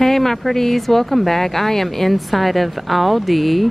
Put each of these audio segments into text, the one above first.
Hey my pretties, welcome back. I am inside of Aldi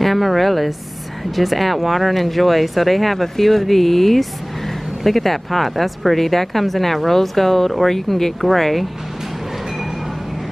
Amaryllis. Just add water and enjoy. So they have a few of these. Look at that pot, that's pretty. That comes in that rose gold or you can get gray.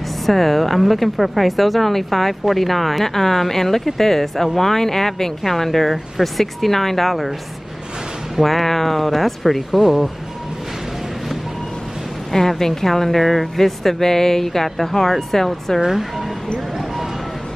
So I'm looking for a price. Those are only $5.49. Um, and look at this, a wine advent calendar for $69. Wow, that's pretty cool. Advent calendar, Vista Bay, you got the hard seltzer.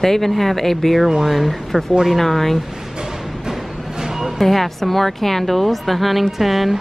They even have a beer one for 49. They have some more candles, the Huntington,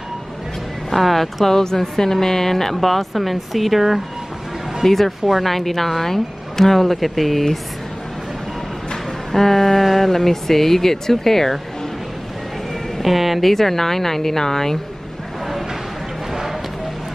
uh, cloves and cinnamon, balsam and cedar. These are $4.99. Oh, look at these. Uh, let me see, you get two pair. And these are $9.99.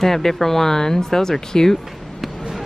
They have different ones. Those are cute.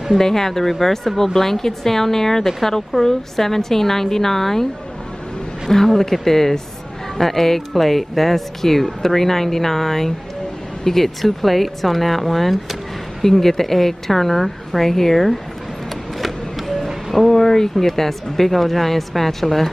They have the reversible blankets down there. The Cuddle Crew, $17.99. Oh, look at this. An egg plate. That's cute. $3.99. You get two plates on that one. You can get the egg turner right here. Or you can get that big old giant spatula.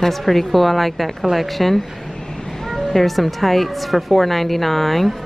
That's pretty cool. I like that collection. There's some tights for $4.99.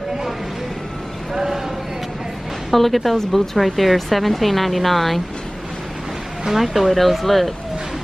Oh, look at those boots right there, $17.99. I like the way those look.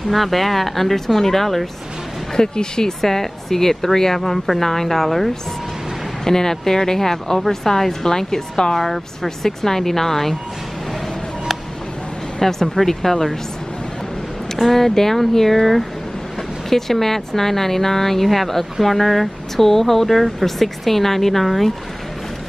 Not bad, under $20. Cookie sheet sets, you get three of them for $9. And then up there they have oversized blanket scarves for $6.99. Have some pretty colors. Uh, down here, kitchen mats $9.99. You have a corner tool holder for $16.99.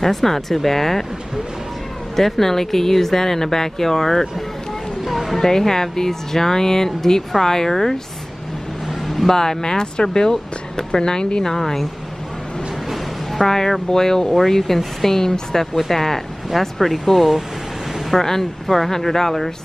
That's not too bad. Definitely could use that in the backyard. They have these giant deep fryers by Masterbuilt for 99 Fryer, boil, or you can steam stuff with that. That's pretty cool for un for a hundred dollars.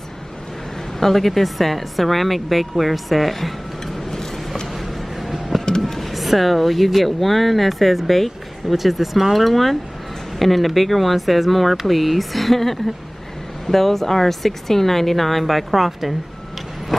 Oh, look at this set, ceramic bakeware set. So you get one that says bake, which is the smaller one and then the bigger one says more please. Those are $16.99 by Crofton.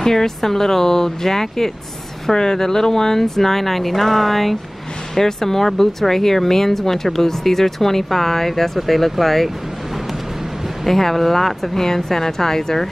Here's some little jackets for the little ones, $9.99. There's some more boots right here, men's winter boots. These are 25, that's what they look like. They have lots of hand sanitizer.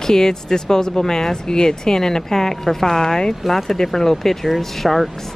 Kids disposable mask, you get 10 in a pack for five. Lots of different little pictures, sharks,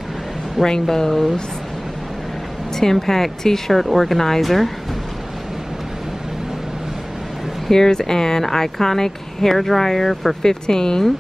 rainbows. 10 pack t-shirt organizer. Here's an iconic hair dryer for 15.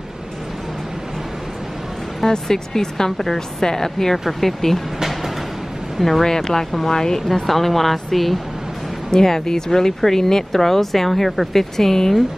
A six piece comforter set up here for 50. In the red, black, and white. That's the only one I see. You have these really pretty knit throws down here for 15.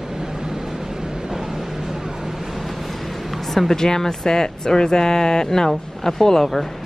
Some pajama sets, or is that, no, a pullover.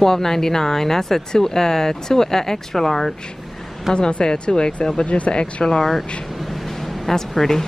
$12.99. That's a two, uh, two uh, extra large. I was gonna say a 2XL, but just an extra large. That's pretty.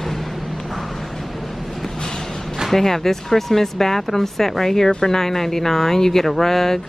They have this Christmas bathroom set right here for $9.99. You get a rug,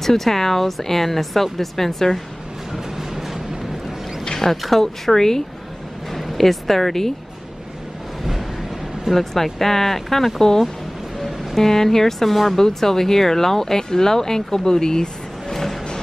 two towels, and a soap dispenser. A coat tree is 30. It looks like that. Kind of cool. And here's some more boots over here. Low, low ankle booties.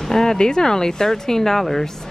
Uh, these are only $13.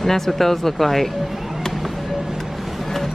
And that's what those look like.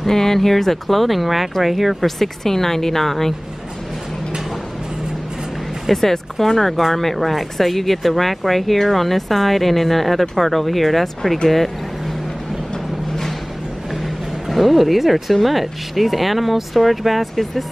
And here's a clothing rack right here for $16.99. It says corner garment rack. So you get the rack right here on this side and then the other part over here. That's pretty good. Ooh, these are too much. These animal storage baskets. This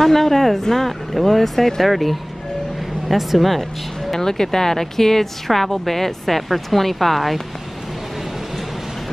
I know that is not, well it say 30. That's too much. And look at that, a kid's travel bed set for 25.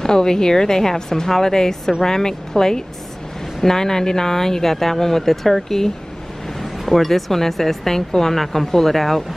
Over here they have some holiday ceramic plates, $9.99. You got that one with the turkey. Or this one that says thankful, I'm not gonna pull it out.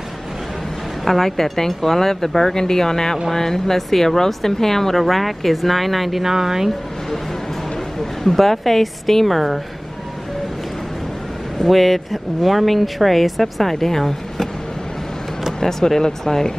I like that thankful. I love the burgundy on that one. Let's see, a roasting pan with a rack is $9.99. Buffet steamer with warming tray. It's upside down. That's what it looks like.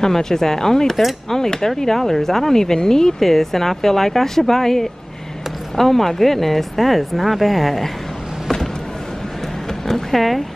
How much is that? Only thir only $30. I don't even need this and I feel like I should buy it. Oh my goodness, that is not bad. Okay.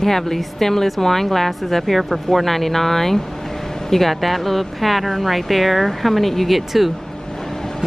You have these stemless wine glasses up here for $4.99. You got that little pattern right there. How many? You get two.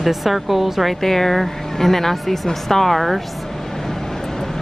The circles right there. And then I see some stars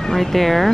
right there.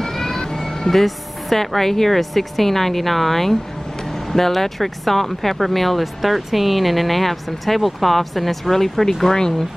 This set right here is $16.99. The electric salt and pepper mill is 13 and then they have some tablecloths and it's really pretty green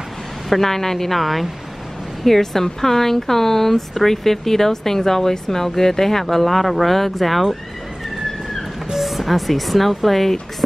for $9.99. Here's some pine cones, 350. Those things always smell good. They have a lot of rugs out. I see snowflakes.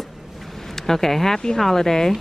Okay, happy holiday.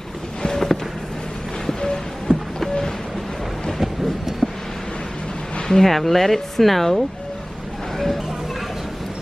You have Let It Snow.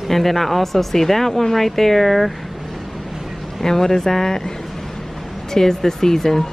And then I also see that one right there. And what is that? Tis the season.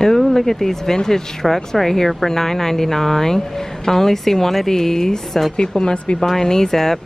Oh, look at these vintage trucks right here for $9.99. I only see one of these, so people must be buying these up.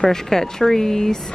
Fresh cut trees.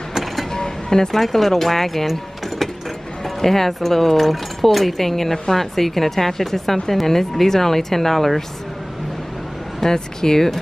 And it's like a little wagon. It has a little pulley thing in the front so you can attach it to something. And this, these are only $10. That's cute.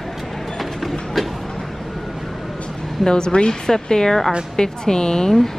Those wreaths up there are 15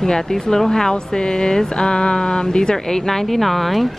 you got these little houses. Um, these are $8.99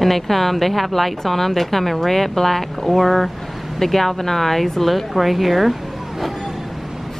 and they come, they have lights on them. They come in red, black, or the galvanized look right here.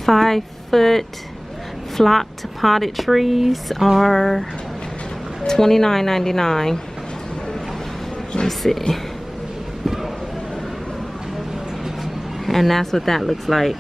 Five foot flocked potted trees are $29.99. Let me see. And that's what that looks like.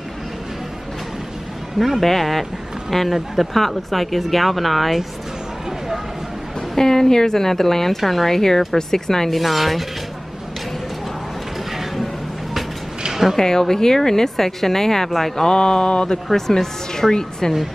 Not bad. And the, the pot looks like it's galvanized. And here's another lantern right here for $6.99 okay over here in this section they have like all the Christmas treats and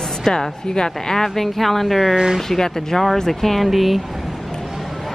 stuff. You got the advent calendars you got the jars of candy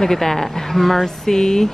look at that Merci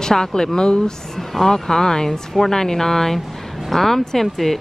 chocolate mousse all kinds $4.99 I'm tempted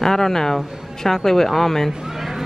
I don't know. Chocolate with almond.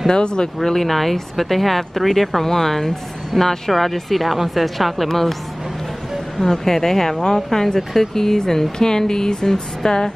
Those look really nice, but they have three different ones. Not sure, I just see that one says chocolate mousse. Okay, they have all kinds of cookies and candies and stuff.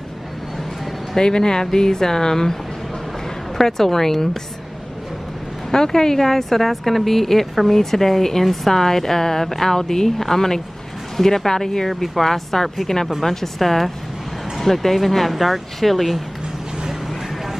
They even have these um, pretzel rings. Okay, you guys, so that's gonna be it for me today inside of Aldi. I'm gonna get up out of here before I start picking up a bunch of stuff. Look, they even have dark chili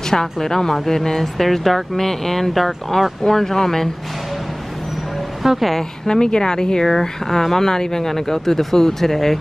chocolate. Oh my goodness. There's dark mint and dark or orange almond. Okay, let me get out of here. Um, I'm not even going to go through the food today.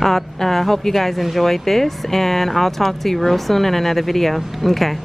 I uh, hope you guys enjoyed this and I'll talk to you real soon in another video. Okay,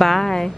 bye.